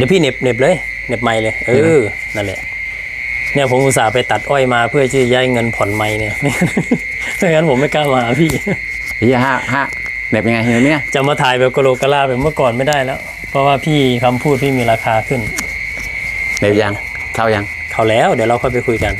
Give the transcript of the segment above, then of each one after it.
เดี๋ยวพี่เหน็บเหน็บเลยเหน็บไม้เลย เออ นั่นแหละ เนี่ยผมอุตส่าห์ไปตัดอ้อยมาเพื่อที่จะย้ายเงินผ่อนไม้เนี่ยไม่งั้นผมไม่กล้ามาหาพี่พี่ฮะฮะเหน็บยังไงเห็นเนี่ยจะมาถ่ายแบบกะโหลกกะลาแบบเมื่อก่อนไม่ได้แล้ว เพราะว่าพี่คำพูดพี่มีราคาขึ้นเหน็บยังเข้ายังเขาแล้ว เดี๋ยวเราค่อยไปคุยกัน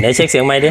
เดี๋ยวเช็คเสียงไม้ดิ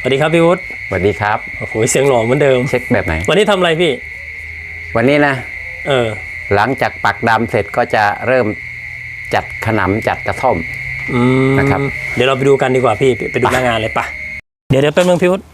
สวัสดีครับพี่วุฒิสวัสดีครับโอ้โหเสียงหล่อเหมือนเดิม เช็คแบบไหน วันนี้ทำอะไรพี่ วันนี้นะ เออ หลังจากปักดำเสร็จก็จะเริ่มจัดขนำจัดกระท่อม อืมนะครับ เดี๋ยวเราไปดูกันดีกว่าพี่ไปไปดูหน้างานเลยปะเดี๋ยวเดี๋ยวแป๊บนึงพี่วุฒิ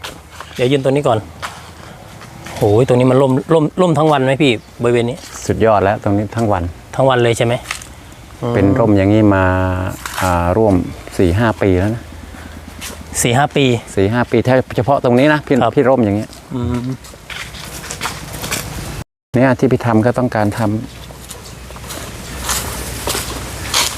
เดี๋ยวยืนตัวนี้ก่อนโอ้ยตรงนี้มันล่มล่มล่มทั้งวันไหมพี่บริเวณนี้สุดยอดแล้วตรงนี้ทั้งวัน ทั้งวันเลยใช่ไหมเป็นร่มอย่างนี้มาอ่าร่วมสี่ห้าปีแล้วนะสี่ห้าปี สี่ห้าปีถ้าเฉพาะตรงนี้นะพี่ครับ พี่ร่มอย่างเงี้ยอืม เนี่ยที่พี่ทำก็ต้องการทำ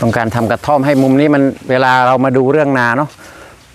ต้องการทำกระท่อมให้มุมนี้มันเวลาเรามาดูเรื่องนาเนาะ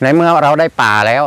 ในเมื่อเราได้ป่าแล้ว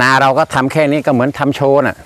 นาเราก็ทำแค่นี้ก็เหมือนทำโชว์น่ะ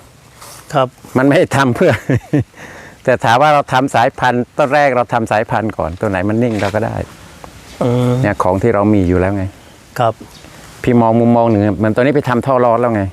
ครับ มันไม่ได้ทำเพื่อ แต่ถามว่าเราทำสายพันธุ์ต้นแรกเราทำสายพันธุ์ก่อนตัวไหนมันนิ่งเราก็ได้อืมเนี่ยของที่เรามีอยู่แล้วไง ครับ พี่มองมุมมองหนึ่งเหมือนตัวนี้ไปทำท่อรอดแล้วไง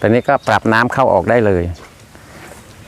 ตอนนี้ก็ปรับน้ำเข้าออกได้เลย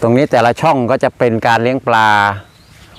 ตรงนี้แต่ละช่องก็จะเป็นการเลี้ยงปลา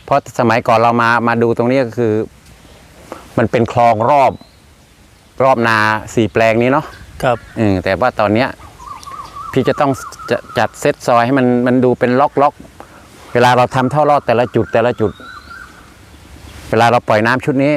เพราะสมัยก่อนเรามามาดูตรงนี้ก็คือ มันเป็นคลองรอบรอบนาสี่แปลงนี้เนาะครับอืมแต่ว่าตอนเนี้ยพี่จะต้องจะจัดเซตซอยให้มันมันดูเป็นล็อกล็อกเวลาเราทำท่อรอดแต่ละจุดแต่ละจุด เวลาเราปล่อยน้ำชุดนี้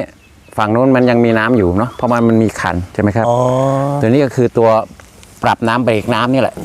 ฝั่งนู้นมันยังมีน้ำอยู่เนาะเพราะมันมันมีขันใช่ไหมครับอ๋อตัวนี้ก็คือตัวปรับน้ำเบรกน้ำนี่แหละ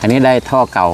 อันนี้ได้ท่อเก่า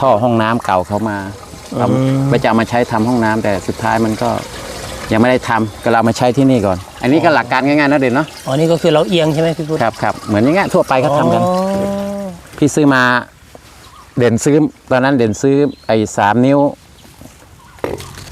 ท่อห้องน้ำเก่าเขามาเอาไปจะเอามาใช้ทำห้องน้ำแต่สุดท้ายมันก็ยังไม่ได้ทำก็เราเอามาใช้ที่นี่ก่อน อันนี้ก็หลักการง่ายๆนะเด่นเนาะอ๋อนี่ก็คือเราเอียงใช่ไหมพี่พุทธครับครับเหมือนอย่างเงี้ยทั่วไปเขาทำกัน อ๋อ พี่ซื้อมาเด่นซื้อตอนนั้นเด่นซื้อไอ้สามนิ้ว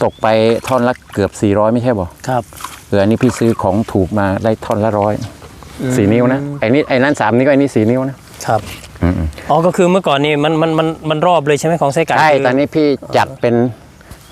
ตกไปท่อนละเกือบสี่ร้อยไม่ใช่บ่ครับเอออันนี้พี่ซื้อของถูกมาได้ท่อนละร้อยสี่นิ้วนะไอ้นี่ไอ้นั้นสามนิ้วไอ้นี่สี่นิ้วนะ ครับอืมอ๋อก็คือเมื่อก่อนนี่มันมันมันมันรอบเลยใช่ไหมของไส้ไก่ใช่คืตอนนี้พี่จัดเป็น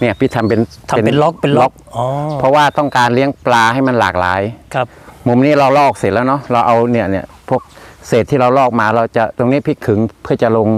เนี่ยพี่ทำเป็นทำเป็นล็อกเป็นล็อกอ๋อเพราะว่าต้องการเลี้ยงปลาให้มันหลากหลายครับ มุมนี้เราลอกเสร็จแล้วเนาะเราเอาเนี่ยเนี่ยพวกเศษที่เราลอกมาเราจะตรงนี้พี่ขึงเพื่อจะลง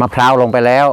มะพร้าวลงไปแล้ว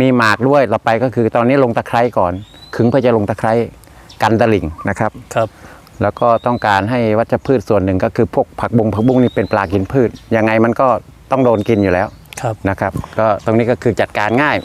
มีหมากด้วยเราไปก็คือตอนนี้ลงตะไคร้ก่อน ขึงเพื่อจะลงตะไคร้กันตะลิ่งนะครับครับ แล้วก็ต้องการให้วัชพืชส่วนหนึ่งก็คือพวกผักบงผักบุ้งนี่เป็นปลากินพืช ยังไงมันก็ต้องโดนกินอยู่แล้วครับนะครับ ก็ตรงนี้ก็คือจัดการง่าย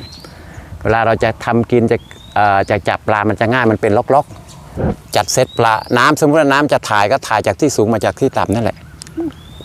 เวลาเราจะทำกินจะเอ่อจะจับปลามันจะง่ายมันเป็นล็อกๆ จัดเซตปลา น้ำสมมติว่าน้ำจะถ่ายก็ถ่ายจากที่สูงมาจากที่ต่ำนั่นแหละ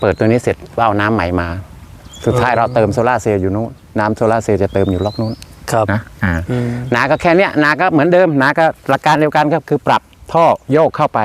เปิดตัวนี้เสร็จก็เอาน้ำใหม่มา สุดท้ายเราเติมโซลาร์เซลล์อยู่นู้นน้ำโซลาร์เซลล์จะเติมอยู่ล็อกนู้นครับนะอ่าอืมนาก็แค่เนี้ยนาก็เหมือนเดิมนาก็หลักการเดียวกันก็คือปรับท่อโยกเข้าไป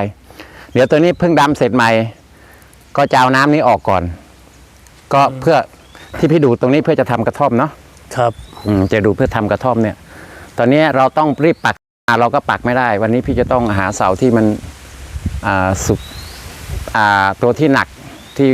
เดี๋ยวตัวนี้เพิ่งดำเสร็จใหม่ ก็จะเอาน้ำนี้ออกก่อน ก็เพื่อที่พี่ดูตรงนี้เพื่อจะทำกระท่อมเนาะครับ อืมจะดูเพื่อทำกระท่อมเนี่ย ตอนนี้เราต้องรีบปักเราก็ปักไม่ได้ วันนี้พี่จะต้องหาเสาที่มันอ่าสุกอ่าตัวที่หนักที่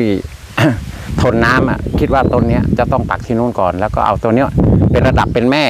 ทนน้ำอะคิดว่าต้นเนี้ยจะต้องปักที่นู่นก่อน แล้วก็เอาตัวเนี้ยเป็นระดับเป็นแม่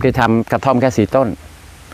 พี่ทำกระท่อมแค่สี่ต้น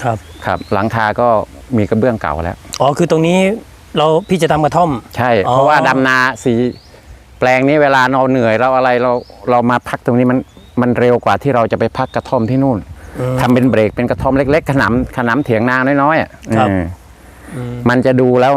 ครับ ครับ หลังคาก็มีกระเบื้องเก่าแล้ว อ๋อ คือตรงนี้ เราพี่จะทำกระท่อม ใช่ อ๋อ เพราะว่าดำนาสีแปลงนี้เวลาเราเหนื่อยเราอะไรเราเรามาพักตรงนี้มันมันเร็วกว่าที่เราจะไปพักกระท่อมที่นู่นอืมทำเป็นเบรกเป็นกระท่อมเล็กๆขนำขนำเถียงนาน้อยๆอะครับ เอออืมมันจะดูแล้ว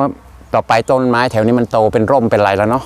ต่อไปต้นไม้แถวนี้มันโตเป็นร่มเป็นไรแล้วเนาะ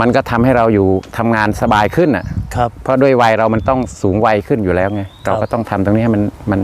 มันก็ทำให้เราอยู่ทำงานสบายขึ้นอะ ครับ เพราะด้วยวัยเรามันต้องสูงวัยขึ้นอยู่แล้วไง เราก็ต้องทำตรงนี้ให้มันมัน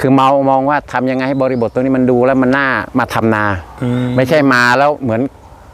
คือเมามองว่าทำยังไงให้บริบทตรงนี้มันดูแล้วมันน่ามาทำนาอืมไม่ใช่มาแล้วเหมือน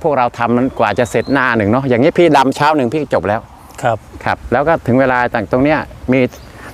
พวกเราทำมันกว่าจะเสร็จหน้าหนึ่งเนาะอย่างนี้พี่ดำเช้าหนึ่งพี่ก็จบแล้วครับครับ แล้วก็ถึงเวลาต่างตรงเนี้ยมี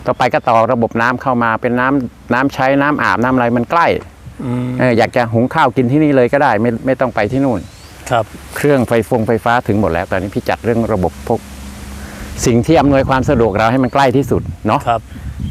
ต่อไปก็ต่อระบบน้ำเข้ามาเป็นน้ำน้ำใช้น้ำอาบน้ำอะไรมันใกล้อืมเอออยากจะหุงข้าวกินที่นี่เลยก็ได้ไม่ไม่ต้องไปที่นู่นครับ เครื่องไฟฟงไฟฟ้าถึงหมดแล้วตอนนี้พี่จัดเรื่องระบบพวกสิ่งที่อำนวยความสะดวกเราให้มันใกล้ที่สุดเนาะครับ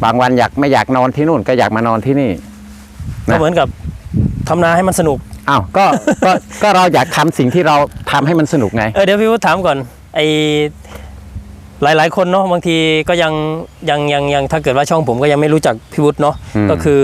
บางวันอยากไม่อยากนอนที่นู่นก็อยากมานอนที่นี่นะก็เหมือนกับทำนาให้มันสนุกอ้าวก็ก็ก็เราอยากทำสิ่งที่เราทำให้มันสนุกไงเออเดี๋ยวพี่วุฒิถามก่อนไอหลาย ๆ คนเนาะบางทีก็ยังยังยังยังถ้าเกิดว่าช่องผมก็ยังไม่รู้จักพี่วุฒิเนาะอืมก็คือ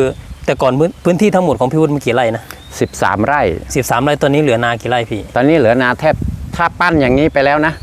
แต่ก่อนพื้นพื้นที่ทั้งหมดของพี่วุฒิมีกี่ไร่นะ13ไร่สิบสามไร่ตอนนี้เหลือนากี่ไร่พี่ ตอนนี้เหลือนาแทบถ้าปั้นอย่างนี้ไปแล้วนะ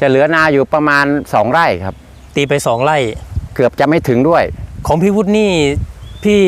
จะเหลือนาอยู่ประมาณ2ไร่ครับ ตีไปสองไร่ เกือบจะไม่ถึงด้วย ของพี่วุฒินี่พี่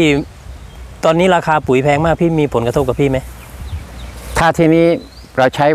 ตอนนี้ราคาปุ๋ยแพงมากพี่มีผลกระทบกับพี่ไหมถ้าทีนี้เราใช้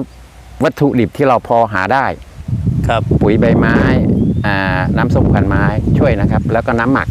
วัตถุดิบที่เราพอหาได้ ครับปุ๋ยใบไม้อ่าน้ำส้มควันไม้ช่วยนะครับ แล้วก็น้ำหมัก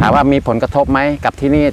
ถามว่ามีผลกระทบไหมกับที่นี่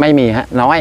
ไม่มีฮะน้อย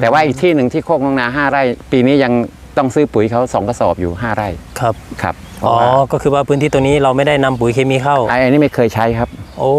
แต่ว่าอีกที่หนึ่งที่โคกน้องนาห้าไร่ ปีนี้ยังต้องซื้อปุ๋ยเขาสองกระสอบอยู่ห้าไร่ครับครับ อ๋อ ก็คือว่าพื้นที่ตัวนี้เราไม่ได้นำปุ๋ยเคมีเข้าไอ้อันนี้ไม่เคยใช้ครับ โอ้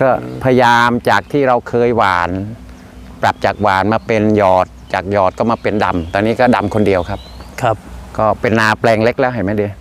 ก็พยายามจากที่เราเคยหวาน ปรับจากหวานมาเป็นหยอดจากหยอดก็มาเป็นดำตอนนี้ก็ดำคนเดียวครับ ครับ ก็เป็นนาแปลงเล็กแล้วเห็นไหมเดีย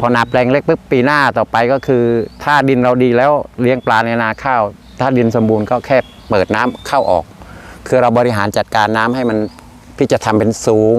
พอนาแปลงเล็กปุ๊บปีหน้าต่อไปก็คือ ถ้าดินเราดีแล้วเลี้ยงปลาในนาข้าว ถ้าดินสมบูรณ์ก็แค่เปิดน้ำเข้าออก คือเราบริหารจัดการน้ำให้มันพี่จะทำเป็นสูง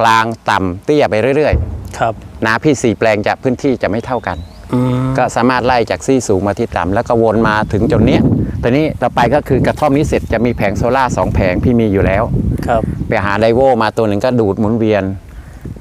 กลางต่ำเตี้ยไปเรื่อยครับๆ นาพี่สี่แปลงจะพื้นที่จะไม่เท่ากันอืมก็สามารถไล่จากซี่สูงมาที่ต่ำแล้วก็วนมาถึงจนเนี้ยตอนนี้ต่อไปก็คือกระท่อมนี้เสร็จจะมีแผงโซล่าร์สองแผงพี่มีอยู่แล้วครับไปหาไดโวมาตัวหนึ่งก็ดูดหมุนเวียน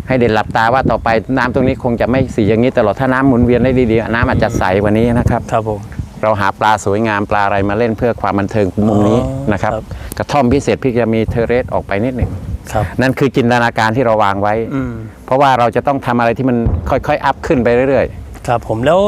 ให้เด่นหลับตาว่าต่อไปน้ำตรงนี้คงจะไม่สีอย่างนี้ตลอดถ้าน้ำหมุนเวียนได้ดีๆ น้ำอาจจะใสกว่านี้นะครับครับผมเราหาปลาสวยงามปลาอะไรมาเล่นเพื่อความบันเทิงมุมนี้อ๋อนะครับครับ กระท่อมพิเศษพี่จะมีเทอร์เรสออกไปนิดหนึ่งครับ นั่นคือจินตนาการที่เราวางไว้อืมเพราะว่าเราจะต้องทำอะไรที่มันค่อยๆ อัพขึ้นไปเรื่อยครับผมแล้ว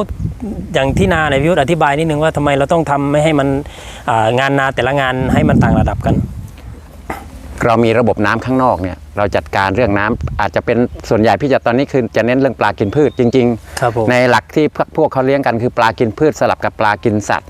อย่างที่นาในยพี่วุฒิอธิบายนิดนึงว่าทำไมเราต้องทำไม่ให้มันอ่างานนาแต่ละงานให้มันต่างระดับกันๆเรามีระบบน้ำข้างนอกเนี่ยเราจัดการเรื่องน้ำอาจจะเป็นส่วนใหญ่พี่จะตอนนี้คือจะเน้นเรื่องปลากินพืชจริงๆครับผมในหลักที่พวกพวกเขาเลี้ยงกันคือปลากินพืชสลับกับปลากินสัตว์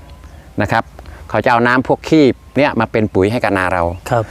นะครับเขาจะเอาน้ำพวกขี้เนี่ยมาเป็นปุ๋ยให้กับนาเราครับ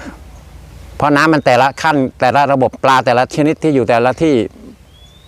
เพราะน้ำมันแต่ละขั้นแต่ละระบบปลาแต่ละชนิดที่อยู่แต่ละที่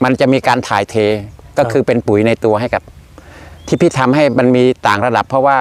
มันจะมีการถ่ายเทก็คือเป็นปุ๋ยในตัวให้กับ ที่พี่ทำให้มันมีต่างระดับ เพราะว่า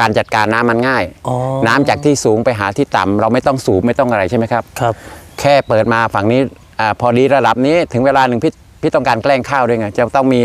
การจัดการน้ำมันง่ายอ๋อน้ำจากที่สูงไปหาที่ต่ำเราไม่ต้องสูบไม่ต้องอะไรใช่ไหมครับครับ แค่เปิดมาฝั่งนี้อาพอดีระดับนี้ถึงเวลาหนึ่งพี่พี่ต้องการแกล้งข้าวด้วยไงจะต้องมี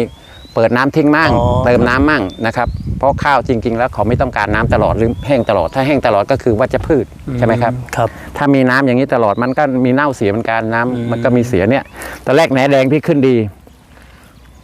เปิดน้ำทิ้งมั่งอ๋อเติมน้ำมั่งนะครับเพราะข้าวจริง ๆ แล้วเขาไม่ต้องการน้ำตลอดหรือแห้งตลอด ถ้าแห้งตลอดก็คือวัชพืชใช่ไหมครับครับ ถ้ามีน้ำอย่างนี้ตลอดมันก็มีเน่าเสียเหมือนกันน้ำอืมมันก็มีเสียเนี่ยตอนแรกแหนแดงพี่ขึ้นดี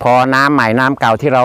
พอน้ำใหม่น้ำเก่าที่เรา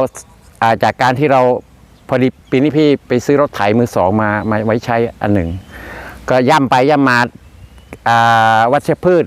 อ่าจากการที่เราพอดีปีนี้พี่ไปซื้อรถไถมือสองมามาไว้ใช้อันหนึ่ง ก็ย่ำไปย่ำมาอ่าวัชพืช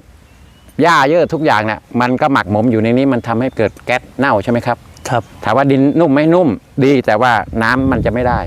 หญ้าเยอะทุกอย่างเนี่ยมันก็หมักหมมอยู่ในนี้มันทำให้เกิดแก๊สเน่าใช่ไหมครับ ครับ ถามว่าดินนุ่มไหม่นุ่ม ดีแต่ว่าน้ำมันจะไม่ได้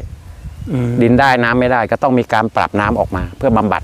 อืมดินได้น้ำไม่ได้ ก็ต้องมีการปรับน้ำออกมา เพื่อบำบัด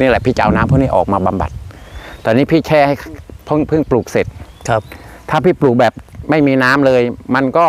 นี่แหละพี่จะเอาน้ำพวกนี้ออกมาบำบัด ตอนนี้พี่แช่ให้เพิ่งเพิ่งปลูกเสร็จครับ ถ้าพี่ปลูกแบบไม่มีน้ำเลย มันก็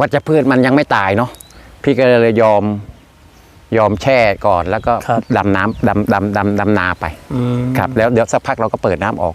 วัชพืชมันยังไม่ตายเนาะพี่ก็เลยยอมยอมแช่ก่อนแล้วก็ครับดำน้ำดำดำดำดำนาไปอืมครับ แล้วเดี๋ยวสักพักเราก็เปิดน้ำออก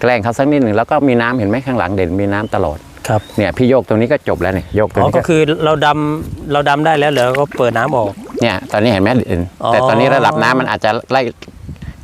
แกล้งเขาสักนิดหนึ่งแล้วก็มีน้ำเห็นไหมข้างหลังเด่นมีน้ำตลอด ครับเนี่ยพี่โยกตรงนี้ก็จบแล้วเนี่ยโยกตรงอ๋อนี้ก็ก็คือเราดำเราดำได้แล้วเดี๋ยวเราก็เปิดน้ำออก เนี่ยตอนนี้เห็นไหมเด่นอ๋อแต่ตอนนี้ระดับน้ำมันอาจจะใกล้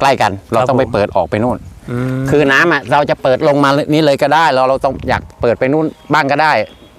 ใกล้กัน เราครับต้องไปผม เปิดออกไปนู่น อืมคือน้ำอะเราจะเปิดลงมานี้เลยก็ได้ เราเราต้องอยากเปิดไปนู่นบ้างก็ได้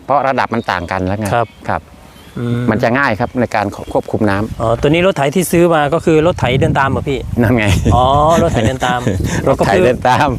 เพราะระดับมันต่างกันแล้วไงครับครับ อืมมันจะง่ายครับในการควบคุมน้ำอ๋อตัวนี้รถไถที่ซื้อมาก็คือรถไถเดินตามเหรอพี่นั่นไง อ๋อรถไถเดินตาม รถไถก็คือเดินตาม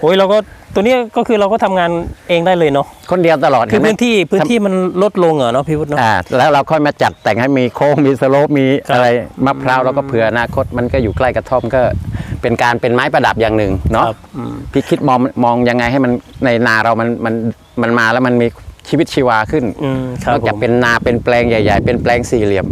โอ้ยเราก็ ตัวนี้ก็คือเราก็ทำงานเองได้เลยเนาะคนเดียวตลอดคือเห็นไหมพื้นที่พื้นที่มันลดลงเหรอเนาะพี่วุฒิเนาะ อ่าแล้วเราค่อยมาจัดแต่งให้มีโค้งมีสโลปมีครับอะไรมะพร้าวเราก็เผื่ออนาคตมันก็อยู่ใกล้กระท่อมก็เป็นการเป็นไม้ประดับอย่างหนึ่งเนาะครับอืม พี่คิดมองมองยังไงให้มันในนาเรามันมันมันมาแล้วมันมีชีวิตชีวาขึ้น อืมครันบอกจากผมเป็นนาเป็นแปลงใหญ่ ๆ เป็นแปลงสี่เหลี่ยม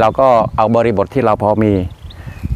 เราก็เอาบริบทที่เราพอมี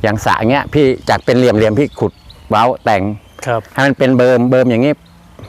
อย่างสระเงี้ยพี่จากเป็นเหลี่ยมๆพี่ขุดเว้าแต่ง ครับให้มันเป็นเบิมเบิมอย่างนี้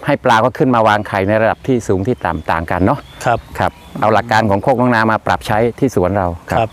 ให้ปลาก็ขึ้นมาวางไข่ในระดับที่สูงที่ต่ำต่างกันเนาะครับครับเอาหลักการของโคกน้องนามาปรับใช้ที่สวนเราคครับรับ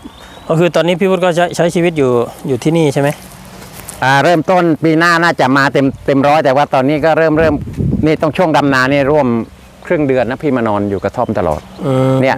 ก็คือตอนนี้พี่วุฒิก็ใช้ใช้ชีวิตอยู่อยู่ที่นี่ใช่ไหมอ่าเริ่มต้นปีหน้าน่าจะมาเต็มเต็มร้อยแต่ว่าตอนนี้ก็เริ่มเริ่มนี่ต้องช่วงดำนานี่ร่วมครึ่งเดือนนะพี่มานอนอยู่กระท่อมตลอดอืมเนี่ย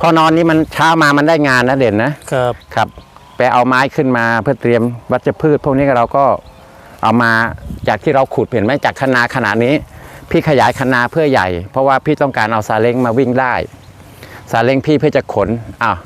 พอนอนนี่มันเช้ามามันได้งานนะเด่นนะครับครับไปเอาไม้ขึ้นมาเพื่อเตรียมวัชพืช พวกนี้เราก็ เอามาจากที่เราขุดเห็นไหมจากคนาขนาดนี้ พี่ขยายคันนาเพื่อใหญ่ เพราะว่าพี่ต้องการเอาซาเล้งมาวิ่งได้ซาเล้งพี่เพื่อจะขนอ้าว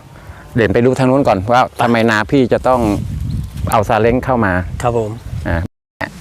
เด่นไปดูทางนู้นก่อนว่าทำไมนาพี่จะต้องเอาซาเล้งเข้ามา ครับผม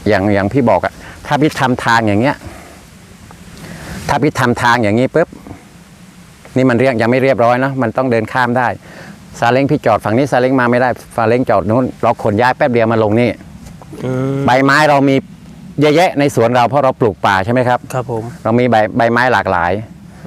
อย่างอย่างพี่บอกอะถ้าพี่ทำทางอย่างเงี้ย ถ้าพี่ทำทางอย่างนี้ปุ๊บนี่มันเรียกยังไม่เรียบร้อยนะมันต้องเดินข้ามได้ซาเล้งพี่จอดฝั่งนี้ซาเล้งมาไม่ได้ซาเล้งจอดนู้นเราขนย้ายแป๊บเดียวมาลงนี่ อืมใบไม้เรามีเยอะแยะในสวนเราเพราะเราปลูกป่าใช่ไหมครับ ครับผมเรามีใบใบไม้หลากหลาย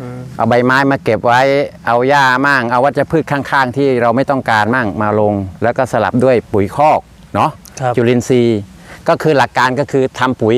อืมเอาใบไม้มาเก็บไว้เอาหญ้ามั่ง เอาวัชพืชข้างๆ ที่เราไม่ต้องการมั่งมาลง แล้วก็สลับด้วยปุ๋ยคอกเนาะครับจุลินทรีย์ ก็คือหลักการก็คือทำปุ๋ย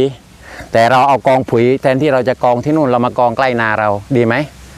แต่เราเอากองปุ๋ยแทนที่เราจะกองที่นู่นเรามากองใกล้นาเราดีไหม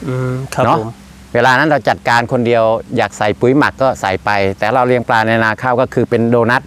อืมครับเนอะผมเวลานั้นเราจัดการคนเดียวอยากใส่ปุ๋ยหมักก็ใส่ไป แต่เราเลี้ยงปลาในนาข้าวก็คือเป็นโดนัท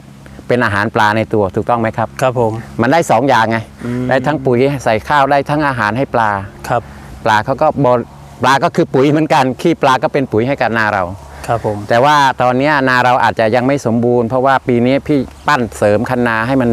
เป็นอาหารปลาในตัวถูกต้องไหมครับ ครับผม มันได้สองอย่างไงอืมได้ทั้งปุ๋ยใส่ข้าวได้ทั้งอาหารให้ปลาครับ ปลาเขาก็บดปลาก็คือปุ๋ยเหมือนกันขี้ปลาก็เป็นปุ๋ยให้กับนาเราครับผม แต่ว่าตอนเนี้ยนาเราอาจจะยังไม่สมบูรณ์เพราะว่าปีนี้พี่ปั้นเสริมคันนาให้มัน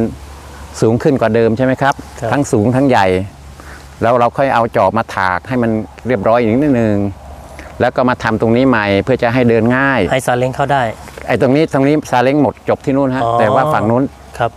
สูงขึ้นกว่าเดิมใช่ไหมครับครับทั้งสูงทั้งใหญ่ แล้วเราค่อยเอาจอบมาถากให้มันเรียบร้อยอีกนิดนึงแล้วก็มาทำตรงนี้ใหม่เพื่อจะให้เดินง่าย ให้ซาเล้งเข้าได้ ไอ้ตรงนี้ตรงนี้ซาเล้งหมดจบที่นู่นฮะ อ๋อ แต่ว่าฝั่งนู้นครับ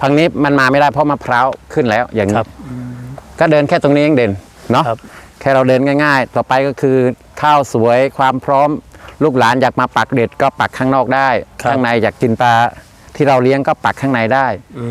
ฝั่งนี้มันมาไม่ได้เพราะมะพร้าวขึ้นแล้วอย่างคนี้รับ ก็เดินแค่ตรงนี้เองเด่นเนาะครับ แค่เราเดินง่าย ๆ ต่อไปก็คือข้าวสวยความพร้อม ลูกหลานอยากมาปักเด็ดก็ปักข้างนอกได้ ครับ ข้างในอยากกินปลาที่เราเลี้ยงก็ปักข้างในได้อื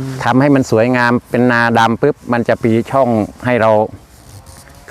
ม ทำให้มันสวยงามเป็นนาดำปุ๊บมันจะปีช่องให้เรา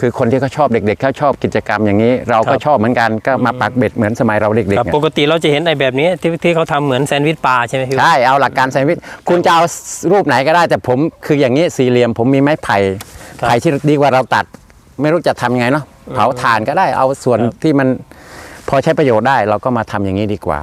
คือคนที่เขาชอบเด็กๆเขาชอบกิจกรรมอย่างนี้ เราก็ชอบเหมือนกันก็มาปักเบ็ดเหมือนสมัยเราเด็กครับๆปอะกติเราจะเห็นไอ้แบบนี้ที่ที่เขาทำเหมือนแซนด์วิชปลาใช่ไหมพี่ใช่เอาหลักการแซนด์วิชคุณจะเอารูปไหนก็ได้แต่ผม คืออย่างนี้สี่เหลี่ยมผมมีไม้ไผ่ครับไผ่ที่ดีกว่าเราตัด ไม่รู้จะทำยังไงเนาะเผาถ่านก็ได้เอาส่วนครับที่มันพอใช้ประโยชน์ได้เราก็มาทำอย่างนี้ดีกว่า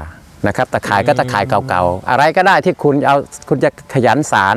นะครับตะข่ายก็ตะข่ายเก่าๆ อะไรก็ได้ที่คุณเอาคุณจะขยันสาร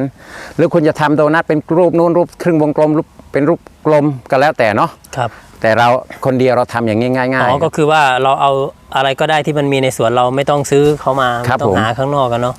หรือคุณจะทำโดนัทเป็นรูปนู้นรูปครึ่งวงกลมรูปเป็นรูปกลมก็แล้วแต่เนาะครับ แต่เราคนเดียวเราทำอย่างนี้ง่ายอ๋อก็คือว่าเราเอาอะไรก็ได้ที่มันมีในสวนเราไม่ต้องซื้อเขามาครับไม่ต้อผมงหาข้างนอกกันเนาะ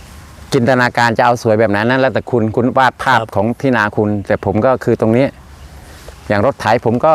ๆจินตนาการจะเอาสวยแบบนั้นนั่นแล้วแต่คุณคุณวาดภาพครับของที่นาคุณ แต่ผมก็คือตรงนี้ อย่างรถไถผมก็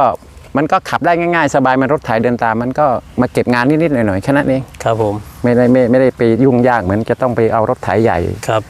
มันก็ขับได้ง่ายๆ สบายมันรถไถเดินตาม มันก็มาเก็บงานนิดๆหน่อยๆแค่นั้นเองครับผมไม่ได้ไม่ไม่ได้ไปยุ่งยากเหมือนจะต้องไปเอารถไถใหญ่ครับ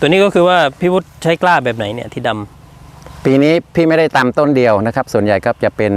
ตัวนี้ก็คือว่าพี่วุฒิใช้กล้าแบบไหนเนี่ยที่ดำปีนี้พี่ไม่ได้ตามต้นเดียวนะครับ ส่วนใหญ่ก็จะเป็น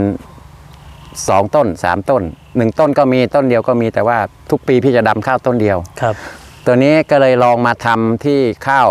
สองต้นสามต้นหนึ่งต้นก็มีต้นเดียวก็มีแต่ว่าทุกปีพี่จะดำข้าวต้นเดียวครับ ตัวนี้ก็เลยลองมาทำที่ข้าว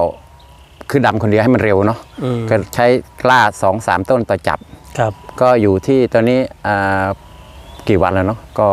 คือดำคนเดียวให้มันเร็วเนาะอืมก็ใช้กล้าสองสามต้นต่อจับ ครับก็อยู่ที่ตอนนี้อ่ากี่วันแล้วเนาะก็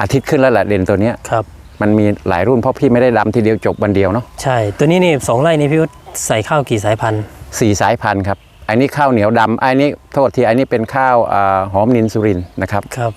อาทิตย์ขึ้นแล้วแหละเด่นตัวเนี้ยครับมันมีหลายรุ่นเพราะพี่ไม่ได้ดำทีเดียวจบวันเดียวเนาะใช่ตัวนี้นี่สองไร่นี่พี่วุฒิใส่ข้าวกี่สายพันธุ์สี่สายพันธุ์ครับอันนี้ข้าวเหนียวดำอันนี้โทษทีอันนี้เป็นข้าวอ่าหอมนินสุรินทร์นะครับครับ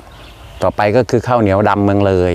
ต่อไปก็คือข้าวเหนียวดำเมืองเลย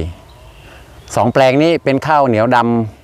สองแปลงนี้เป็นข้าวเหนียวดำโ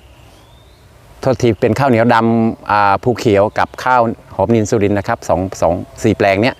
ทษทีเป็นข้าวเหนียวดำอ่าภูเขียวกับข้าวหอมนินสุรินทร์นะครับสองสองสี่แปลงเนี้ย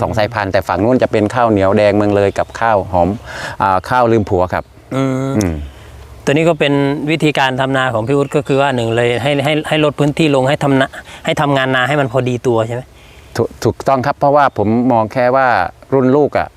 สองสายพันธุ์แต่ฝั่งนู้นจะเป็นข้าวเหนียวแดงเมืองเลยกับข้าวหอมอาข้าวลืมผัวครับอืมอืมตัวนี้ก็เป็นวิธีการทำนาของพี่วุฒิก็คือว่าหนึ่งเลยให้ให้ให้ลดพื้นที่ลงให้ทำนาให้ทำงานนาให้มันพอดีตัวใช่ไหมถกถูกต้องครับเพราะว่าผมมองแค่ว่ารุ่นลูกอะ่ะ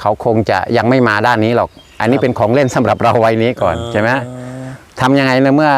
เขาคงจะยังไม่มาด้านนี้หรอก อันนี้เป็นของเล่นสำหรับเราวัยนี้ก่อนใช่ไหมทำยังไงนะเมื่อ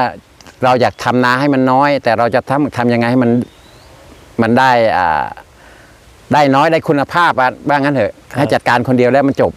เราอยากทำนาให้มันน้อย แต่เราจะทำทำยังไงให้มันมันได้อ่าได้น้อยได้คุณภาพอะบ้างงั้นเถอะครับให้จัดการคนเดียวแล้วมันจบ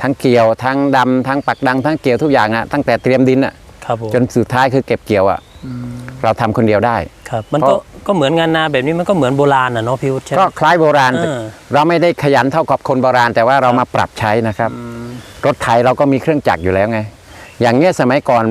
ทั้งเกี่ยวทั้งดำทั้งปักดังทั้งเกี่ยวทุกอย่างอะตั้งแต่เตรียมดินอะครับผมจนสุดท้ายคือเก็บเกี่ยวอะเราทำคนเดียวได้ครับ มันเพก็ราะก็เหมือนงานนาแบบนี้มันก็เหมือนโบราณอะเนาะพี่วุฒิใช่ไหมก็คล้ายโบราณเออเราไม่ได้ขยันเท่ากับคนโบราณ แต่ว่าเรามาปรับใช้นะครับอืมรถไถเราก็มีเครื่องจักรอยู่แล้วไง อย่างเงี้ยสมัยก่อน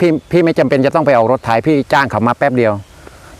พี่พี่ไม่จำเป็นจะต้องไปเอารถไถพี่จ้างเขามาแป๊บเดียว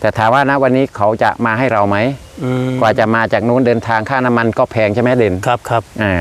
แต่ถามว่านะวันนี้เขาจะมาให้เราไหมอืมกว่าจะมาจากนู้นเดินทางค่าน้ำมันก็แพงใช่ไหมเด่นครับครับอ่า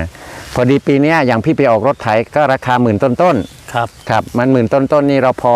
พอดีปีเนี้ยอย่างพี่ไปออกรถไถก็ราคาหมื่นต้นครับๆครับ มันหมื่นต้นๆนี่เราพอ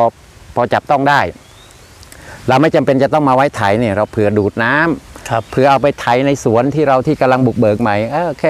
พอจับต้องได้ เราไม่จำเป็นจะต้องมาไว้ไถเนี่ยเราเผื่อดูดน้ำครับเพื่อเอาไปไถในสวนที่เราที่กำลังบุกเบิกใหม่เออแค่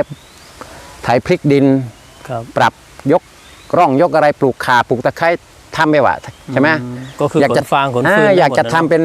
ไถพริกดินครับปรับยกร่องยกอะไรปลูกขาปลูกตะไคร้ ทำไปว่ะใช่ไหมอืก็คืออยากขจะนฟางขนอ่าฟืนอยากจะได้หมดทำนเป็น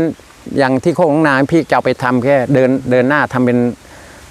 อย่างที่โคกของนาพี่จะเอาไปทำแค่เดินเดินหน้าทำเป็น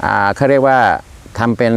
อ่าเขาเรียกว่าทำเป็น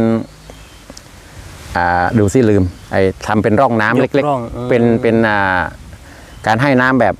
อ่าดูสิลืมไอ้ทำเป็นร่องน้ำยเล็กร่องอืมๆเป็นเป็นอ่าการให้น้ำแบบ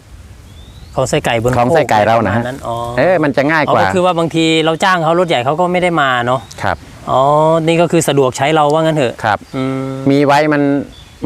ของไส้ไก่บนของไส้ไก่เรานะฮะปมณอ๋อเออมันจะง่ายอ๋อกว่าก็คือว่าบางทีเราจ้างเขารถใหญ่เขาก็ไม่ได้มาเนาะครับอ๋อนี่ก็คือสะดวกใช้เราว่างั้นเถอะครับอืมมีไว้มัน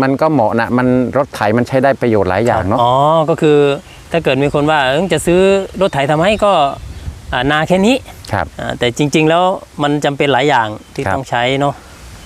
มันก็เหมาะนะมันรถไถมันใช้ได้ประโยชน์หลายอย่างเนาะอ๋อก็คือถ้าเกิดมีคนว่าเออจะซื้อรถไถทำให้ก็อ่านาแค่นี้ครับอ่าแต่จริง ๆ แล้วมันจำเป็นหลายอย่างที่ครับต้องใช้เนาะ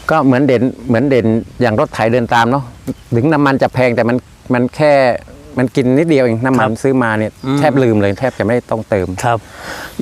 ก็เหมือนเด่นเหมือนเด่นอย่างรถไถเดินตามเนาะถึงน้ำมันจะแพงแต่มันมันแค่มันกินนิดเดียวเองน้ำมันซื้อมาเนี่ยแทบลืมเลยแทบจะไม่ต้องเติมครับ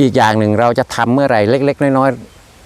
อีกอย่างหนึ่งเราจะทำเมื่อไหร่เล็ก ๆ น้อย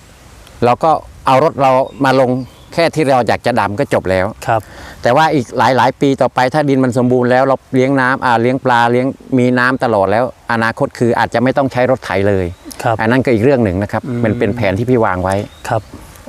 ๆเราก็เอารถเรามาลง แค่ที่เราอยากจะดำก็จบแล้วครับ แต่ว่าอีกหลาย ๆ ปีต่อไปถ้าดินมันสมบูรณ์แล้วเราเลี้ยงน้ำอ่าเลี้ยงปลาเลี้ยงมีน้ำตลอดแล้ว อนาคตคืออาจจะไม่ต้องใช้รถไถเลยครับอันนั้นก็อีกเรื่องหนึ่งนะครับอืมมันเป็นแผนที่พี่วางไว้ครับ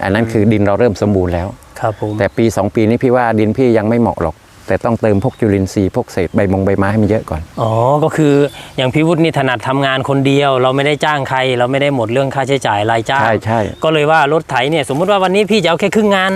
อันนั้นคือดินเราเริ่มสมบูรณ์แล้วครับผมแต่ปี 2 ปีนี้พี่ว่าดินพี่ยังไม่เหมาะหรอก แต่ต้องเติมพวกจุลินทรีย์พวกเศษใบมงใบไม้ให้มันเยอะก่อน อ๋อ ก็คืออย่างพี่วุฒินี่ถนัดทำงานคนเดียว เราไม่ได้จ้างใคร เราไม่ได้หมดเรื่องค่าใช้จ่ายรายจ้างใช่ใช่ก็เลยว่ารถไถเนี่ยสมมุติว่าวันนี้พี่จะเอาแค่ครึ่งงาน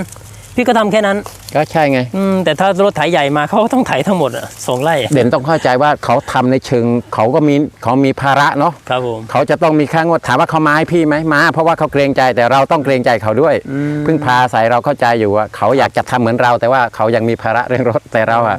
พี่ก็ทำแค่นั้น ก็ใช่ไง อืมแต่ถ้ารถไถใหญ่มาเขาก็ต้องไถทั้งหมดอะสองไร่อะเด่นต้องเข้าใจว่าเขาทำในเชิงเขาก็มีเขามีภาระเนาะครับผมเขาจะต้องมีค่างวดถามว่าเขามาให้พี่ไหมมา เพราะว่าเขาเกรงใจแต่เราต้องเกรงใจเขาด้วยอืมพึ่งพาอาศัยเราเข้าใจอยู่ว่าเขาอยากจะทำเหมือนเรา แต่ว่าเขายังมีภาระเรื่องรถแต่เราอะ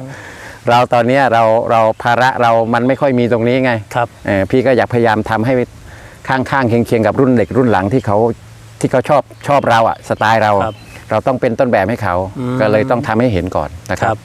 เราตอนเนี้ยเราเราภาระเรามันไม่ค่อยมีตรงนี้ไงครับเออพี่ก็อยากพยายามทำให้ข้างๆเคียงๆกับรุ่นเด็กรุ่นหลังที่เขาที่เขาชอบชอบเราอะสไตล์เราอะครับ เราต้องเป็นต้นแบบให้เขาอืมก็เลยต้องทำให้เห็นก่อนนะคครัรับบ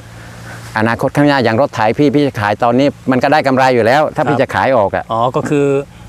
อนาคตข้างหน้าอย่างรถไถพี่พี่จะขายตอนนี้มันก็ได้กำไรอยู่แล้ว ถ้าครับพี่จะขายออกอะอ๋อก็คือ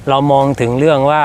เรามองถึงเรื่องว่า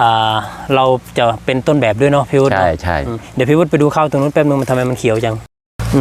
อ่าเราจะเป็นต้นแบบด้วยเนาะพี่วุฒิใช่เนาะใช่อืมเดี๋ยวพี่วุฒิไปดูข้าวตรงนู้นแป๊บนึงมันทำไมมันเขียวจัง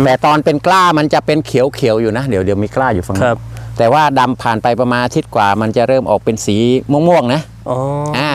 แต่ตอนเป็นกล้ามันจะเป็นเขียวเขียวๆอยู่นะ เดี๋ยวเดี๋ยวมีกล้าอยู่ฝั่งคนู้รันบแต่ว่าดำผ่านไปประมาณอาทิตย์กว่ามันจะเริ่มออกเป็นสีม่วงๆนะ อ๋ออ่า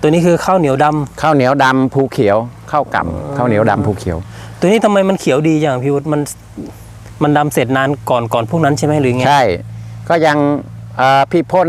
ตัวนี้คือข้าวเหนียวดำข้าวเหนียวดำภูเขียวข้าวกล่ำข้าวเหนียวดำภูเขียว ตัวนี้ทำไมมันเขียวดีจังพี่วุฒิมันมันดำเสร็จนานก่อนก่อนพวกนั้นใช่ไหมหรือไงใช่ ก็ยังเอ่อพี่พ่น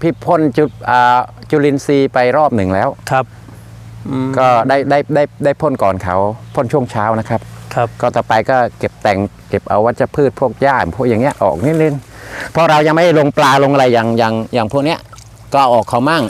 พี่พ่นจุอ่าจุลินทรีย์ไปรอบหนึ่งแล้ว ครับอืมก็ได้ได้ได้ได้พ่นก่อนเขาพ่นช่วงเช้านะครับ ครับก็ต่อไปก็เก็บแต่งเก็บเอาวัชพืชพวกหญ้าพวกอย่างเงี้ยออกนิดนึงเพราะเรายังไม่ได้ลงปลาลงอะไรอย่างอย่างอย่างพวกเนี้ย ก็เอาออกเขามั่ง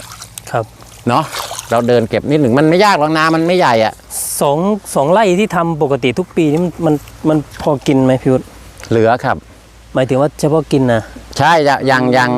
ครับเนาะเราเดินเก็บนิดหนึ่งมันไม่ยากหรอกนามันไม่ใหญ่อะสองสองไร่ที่ทำปกติทุกปีนี่มันมันมันพอกินไหมพี่วุฒิเหลือครับ หมายถึงว่าเฉพาะกินนะใช่อย่างอย่างอย่าง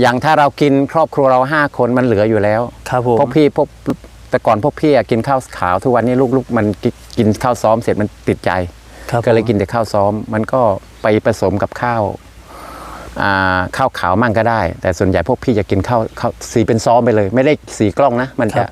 อย่างถ้าเรากินครอบครัวเราห้าคนมันเหลืออยู่แล้วครับผมพวกพี่พวกแต่ก่อนพวกพี่อะกินข้าวขาวทุกวันนี้ลูกๆ มันกิกินข้าวซ้อมเสร็จมันติดใจครับก็เลยกินแต่ข้าวซ้อม มันก็ไปผสมกับข้าวอ่า ข้าวขาวมั่งก็ได้ แต่ส่วนใหญ่พวกพี่จะกินข้าวข้าวสีเป็นซ้อมไปเลย ไม่ได้สีกล้องนะ มันจะ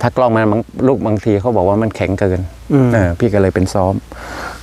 ถ้ากล้องมันบางลูกบางทีเขาบอกว่ามันแข็งเกินอืมเออพี่ก็เลยเป็นซ้อม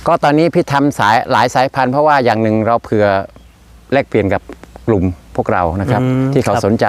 ก็ตอนนี้พี่ทำสายหลายสายพันธุ์เพราะว่าอย่างหนึ่งเราเผื่อแลกเปลี่ยนกับกลุ่มพวกเรานะครับอืมที่เขาครับสนใจ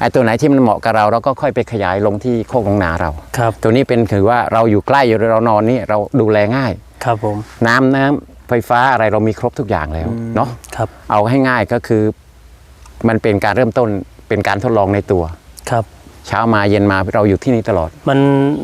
ไอ้ตัวไหนที่มันเหมาะกับเราเราก็ค่อยไปขยายลงที่โคกของนาเราครับตัวนี้เป็นถือว่าเราอยู่ใกล้อยู่เรานอนนี่เราดูแลง่าย ครับผม น้ำน้ำ ไฟฟ้าอะไรเรามีครบทุกอย่างแล้วเนาะครับเอาให้ง่ายก็คือ มันเป็นการเริ่มต้นเป็นการทดลองในตัวครับ เช้ามาเย็นมาเราอยู่ที่นี่ตลอด มัน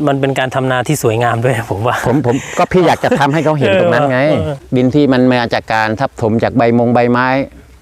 มันเป็นการทำนาที่สวยงามด้วยผมว่าผมผมก็พี่อยากจะทำให้เขาเห็นตรงนั้นไงเออเออดินที่มันมาจากการทับถมจากใบมงใบไม้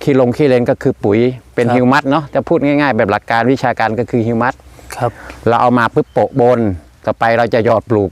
ขี้ลงขี้เลนก็คือปุ๋ยเป็นครับฮิวมัสเนาะจะพูดง่ายๆ แบบหลักการวิชาการก็คือฮิวมัสครับ เราเอามาปุ๊บโปะบนต่อไปเราจะหยอดปลูก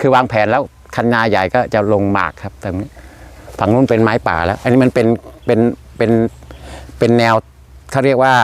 คือวางแผนแล้วคันนาใหญ่ก็จะลงหมากครับตรงนี้ ฝั่งนู้นเป็นไม้ป่าแล้ว อันนี้มันเป็นเป็นเป็นเป็นแนวเขาเรียกว่า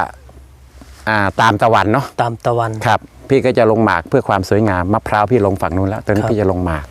อ่าตามตะวันเนาะตามตะวัน ครับ พี่ก็จะลงหมากเพื่อความสวยงามมะพร้าวพี่ลงฝั่งนู้นแล้วตอนนี้ครับพี่จะลงหมาก